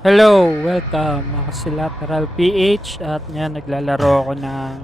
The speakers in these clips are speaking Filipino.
Hello, welcome. Ako si Lateral PH at ngayon naglalaro ako ng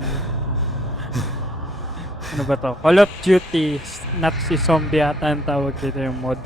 ano ba to? Call of Duty Nazi Zombie ata ang tawag dito yung mod.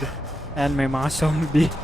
Ayan, may mga zombie.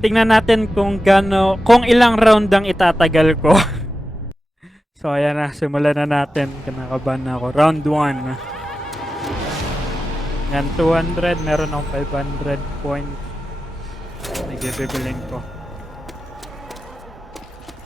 Tingnan natin kung gano, kung ilang round ang itatagal ko. so ayan na, simulan na natin. Kinakabahan na ako. Round 1. Yan, 200. Meron akong 500 points. Nagibibiling ko.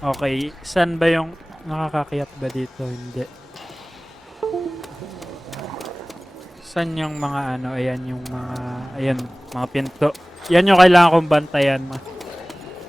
Okay, saan ba yung nakakakiyat ba dito? Hindi. Saan yung mga ano? Ayan yung mga, ayan, mga pinto. Yan yung kailangan kong bantayan. Ma.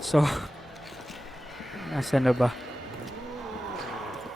So, nasa na ba?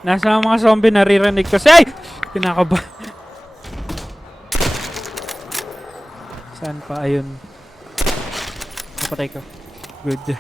Nasa mga zombie naririnig ko. Say! Kinakaba. Saan pa? Ayun. Napatay ko. Good.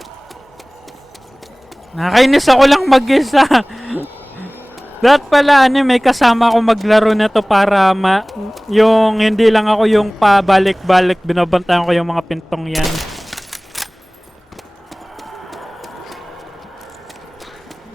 Nakakainis ako lang mag-isa. Dapat pala, ano, may kasama ako maglaro na to para ma yung hindi lang ako yung pabalik-balik, binabantayan ko yung mga pintong yan.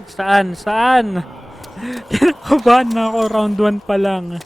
Saan? Saan? Kinakabahan na ako, round 1 pa lang.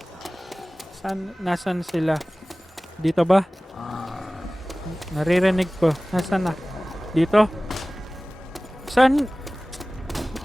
Saan? Nasaan sila? Dito ba? Naririnig ko. Nasaan na? Dito? Saan?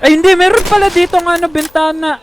Ay, hindi. Meron pala dito ng ano, bintana.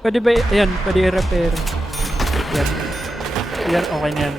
Pwede ba? Ayan, pwede i-repair. Yan. Yan, okay na yan.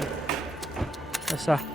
Asa?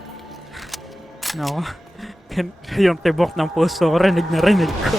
No. Yung tibok ng puso ko, rinig na rinig ko.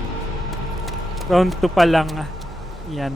round 2 pa lang. ah. Yan.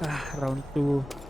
Ah, round 2.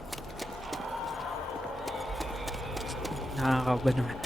Nakakaba naman.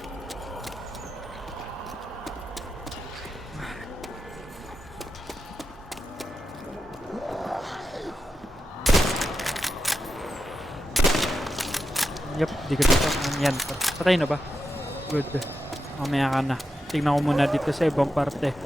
Yep, di ko dito. Yan, patay na ba? Good. Mamaya ka na. Tingnan ko muna dito sa ibang parte.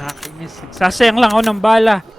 Nakakainis. Sasayang lang ako ng bala.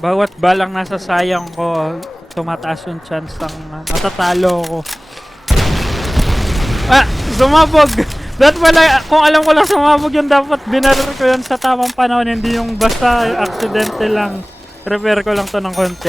Bawat balang nasa sayang ko, tumataas yung chance ng matatalo ko. Ah! Sumabog! That pala, kung alam ko lang sumabog yun, dapat binarar ko yun sa tamang panahon, hindi yung basta aksidente lang. Repair ko lang to ng konti.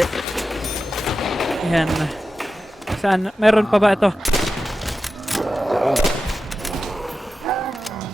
Yan. Saan? Meron pa ba ito?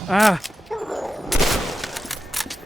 Ah!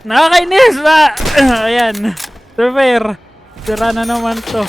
Nakakainis! Ah! Ayan. Repair. Sira na naman to.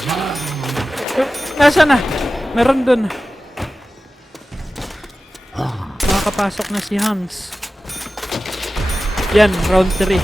Nasaan na? Meron dun. Makakapasok na si Hams. Yan, round 3.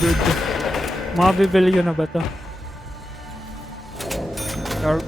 Good. Mabibili yun na ba to? Or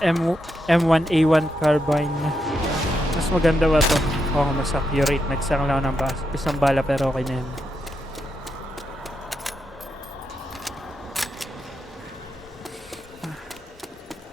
M M1A1 carbine. Mas maganda ba to? Oo, mas accurate. Nagsang lang ng bas isang bala pero okay na yan.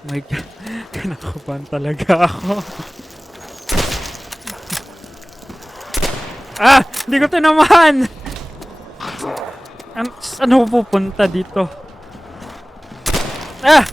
My God. Talaga ako. ah! Hindi ko tinamaan! An saan pupunta dito? Ah!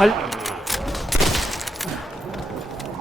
Mal...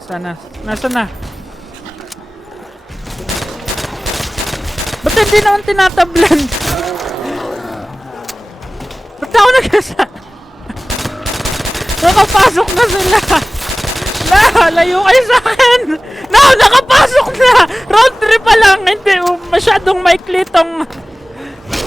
Sana. Nasaan na? Ba't hindi naman tinatablan? Ba't ako nagkasa? Nakapasok na sila! Na! Layo kayo sa akin! No! Nakapasok na! Round 3 pa lang! Hindi, oh, masyadong maikli tong...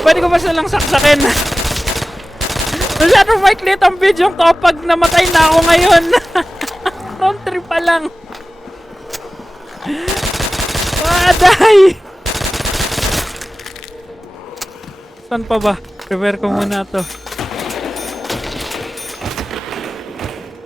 Pwede ko ba silang saksakin? Masyadong maikli tong video ko pag namatay na ako ngayon! Round 3 pa lang! Aday! Saan pa ba? Prepare ko muna to.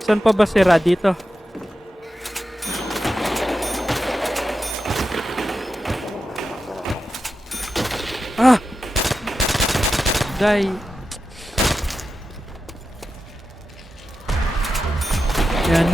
Saan pa ba sira dito? Ah! Die. Yan.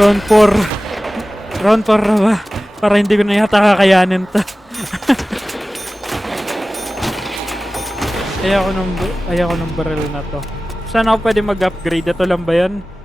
Round 4. Round 4 na ba? Para hindi ko na yata kakayanin to. Ayoko bu- ayoko nung barrel na to. Saan ako pwede mag-upgrade? Ito lang ba yan?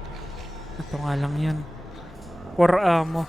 Ito nga lang yan. For ammo.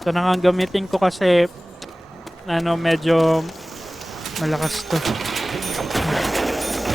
Ito na nga gamitin ko kasi ano, medyo malakas to.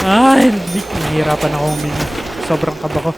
Ay, hindi. Nahihirapan ako huminga. Sobrang kaba ko.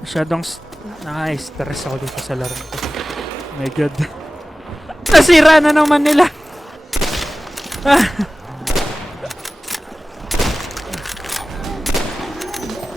Masyadong s- na-stress ako dito sa laro ko. Oh my god. Nasira na naman nila. Ah.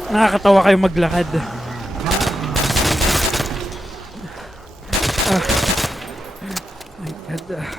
Nakakatawa kayo maglakad. Ah. My God. ah.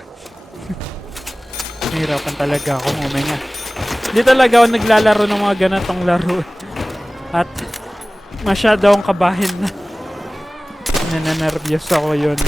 Talaga ako huminga. Hindi talaga ako naglalaro ng mga ganatong laro. At masyado akong kabahin na. Nananervyos ako yun.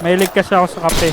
Mahilig kasi ako sa kape.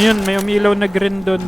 Yun? May umilaw na green doon.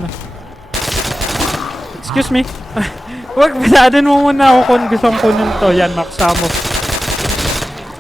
Excuse me. Wag, pasadin mo muna ako kung gusto kong kunin to. Yan, maksa mo.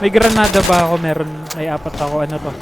May granada ba ako? Meron. May apat ako. Ano to?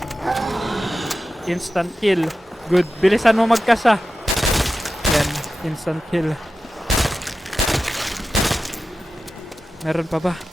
Instant kill. Good. Bilisan mo magkasa. Yan. Instant kill. Meron pa ba?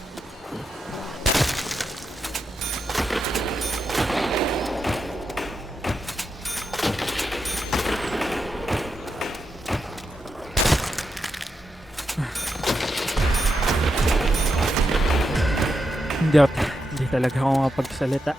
Hindi talaga ako makapagsalita.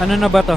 Ano na ba to?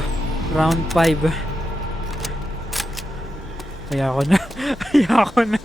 Round 5. Kaya ako na. Kaya ako na.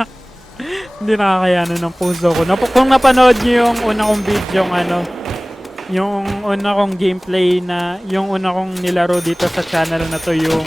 hindi nakakayanan ng puso ko. Nap kung napanood niyo yung una kong video, yung ano, yung una kong gameplay na, yung una kong nilaro dito sa channel na to, yung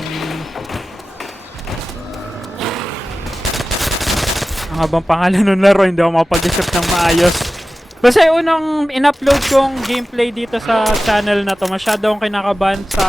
ang habang pangalan ng laro, hindi ako makapag-isip ng maayos. Basta yung unang in-upload kong gameplay dito sa channel na to, masyado akong kinakabahan sa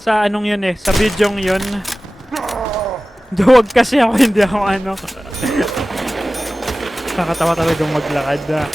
sa anong yun eh, sa videong yun. Duwag kasi ako, hindi ako ano. Nakatawa talagang maglakad. Ah,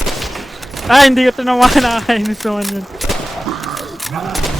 ah hindi ko ito naman nakakainis naman yun.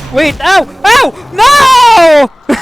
Wait, ow! Ow! No!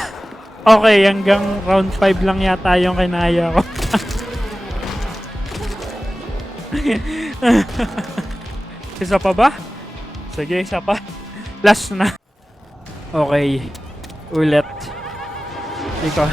okay, hanggang round 5 lang yata yung kinaya ko. isa pa ba? Sige, isa pa. Last na. Okay. Ulit. Ikaw.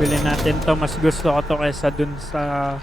Bilhin natin to. Mas gusto ko to kaysa dun sa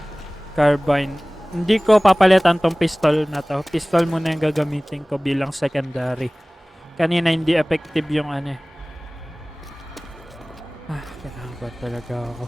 carbine. Hindi ko papalitan tong pistol na to. Pistol muna yung gagamitin ko bilang secondary. Kanina hindi effective yung ano eh. Ah, kinakabahan talaga ako.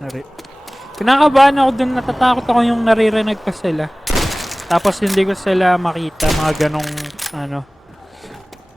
Nari Kinakabahan ako dun, natatakot ako yung naririnig ko sila. Tapos hindi ko sila makita, mga ganong ano.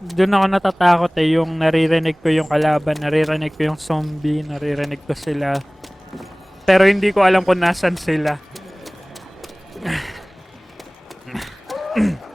Doon ako natatakot eh, yung naririnig ko yung kalaban, naririnig ko yung zombie, naririnig ko sila. Pero hindi ko alam kung nasan sila.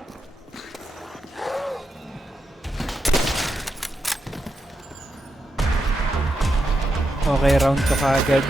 Okay, round to kagad.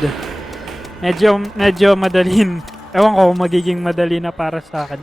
Medyo, medyo madalin. Ewan ko kung magiging madali na para sa akin.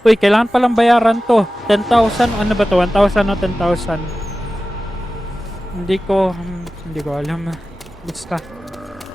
Uy, kailangan palang bayaran to. 10,000, ano ba to? 1,000 o 10,000? Hindi ko, hmm, hindi ko alam. Basta.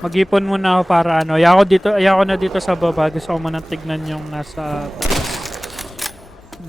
Mag-ipon muna ako para ano. Ayoko dito, ayoko na dito sa baba. Gusto ko muna tignan yung nasa.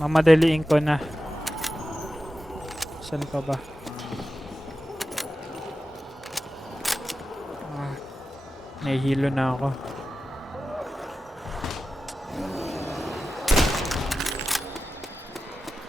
Mamadaliin ko na. Saan pa ba? Nahihilo na ako.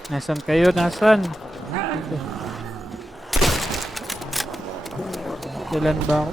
Nasaan kayo? Nasaan? Kailan ba ako?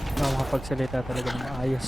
Hindi ako makapagsalita talaga ng maayos.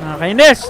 Nakakainis!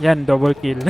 Yan, double kill.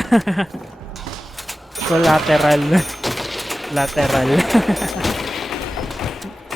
Collateral. Lateral.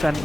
San?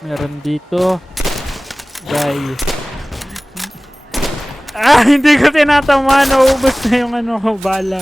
Meron dito. Guy. Ah, hindi ko tinatamaan. Naubos na yung ano bala.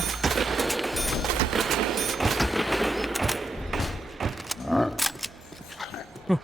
Oh,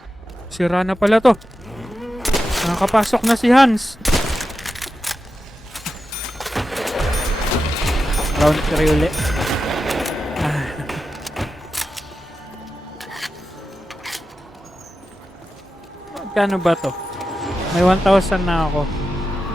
sira na pala to. Nakapasok na si Hans. Round 3 uli. Ah. Magkano ba to? May 1,000 na ako.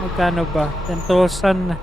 Magkano ba? 10,000.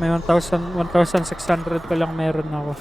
May 1,000, 1,600 pa lang meron ako.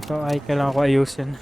Ito ay kailangan ko ayusin.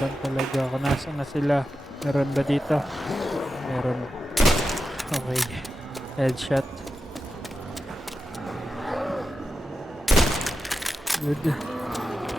Nakaban talaga ako. Nasaan na sila? Meron ba dito? Meron. Okay. Headshot. Good.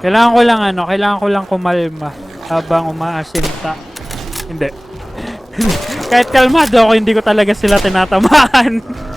Kailangan ko lang ano, kailangan ko lang kumalma habang umaasinta. Hindi. Kahit kalmado ako, hindi ko talaga sila tinatamaan.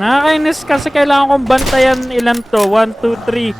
Nakakainis kasi kailangan kong bantayan ilan to. 1, 2, 3,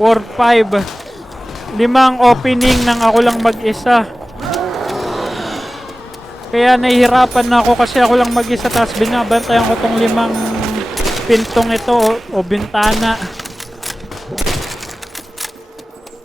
4, 5. Limang opening nang ako lang mag-isa. Kaya nahihirapan na ako kasi ako lang mag-isa tapos binabantayan ko tong limang pintong ito o, o bintana.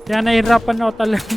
Kaya nahihirapan ako talaga.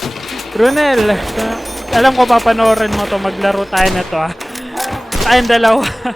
Brunel, alam ko papanoorin mo to maglaro tayo na to ah. Tayong dalawa.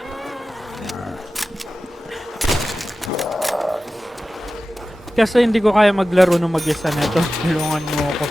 Kasi hindi ko kaya maglaro ng mag-isa nito. Tulungan mo ako.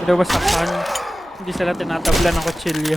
Pero basta kan, hindi sila tinatabla ng kutsilyo.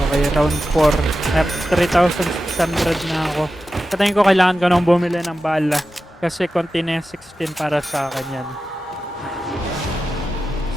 okay, round 4. At 3,600 na ako. Patayin ko kailangan ko nang bumili ng bala. Kasi konti na yung 16 para sa akin yan.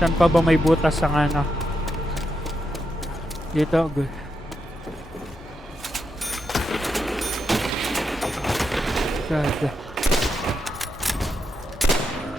Saan pa ba may butas ang ano? Dito, good. God.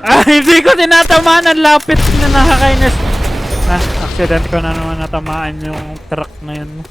Ah, hindi ko tinatamaan ang lapit na nakakainis. Ah, accident ko na naman natamaan yung truck na yun.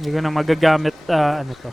Hindi ko na magagamit, ah, ano to.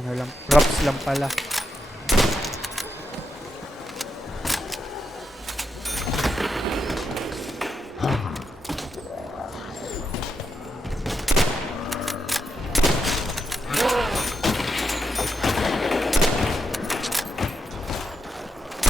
Ano lang, props lang pala.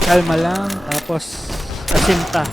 Kalma lang, tapos asinta.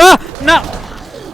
Ah! Na!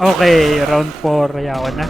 Okay, round 4, yawan na.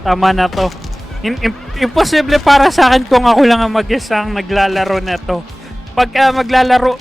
Tama na to. In- im- imposible para sa akin kung ako lang ang mag-isang naglalaro na to. Pagka maglalaro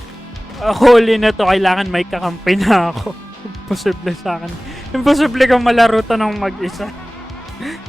ako uli na to, kailangan may kakampi na ako. Imposible sa akin. Imposible kang malaro to ng mag-isa.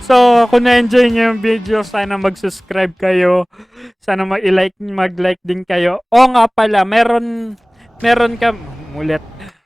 So, kung na-enjoy nyo yung video, sana mag-subscribe kayo. Sana mag-like, mag-like din kayo. O nga pala, meron, meron kam, mulit.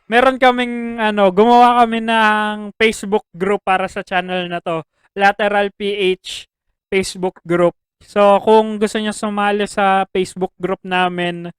Meron kaming, ano, gumawa kami ng Facebook group para sa channel na to. Lateral PH Facebook group. So, kung gusto niyo sumali sa Facebook group namin,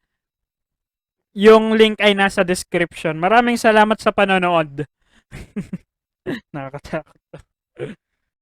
yung link ay nasa description. Maraming salamat sa panonood. Nakakatakot.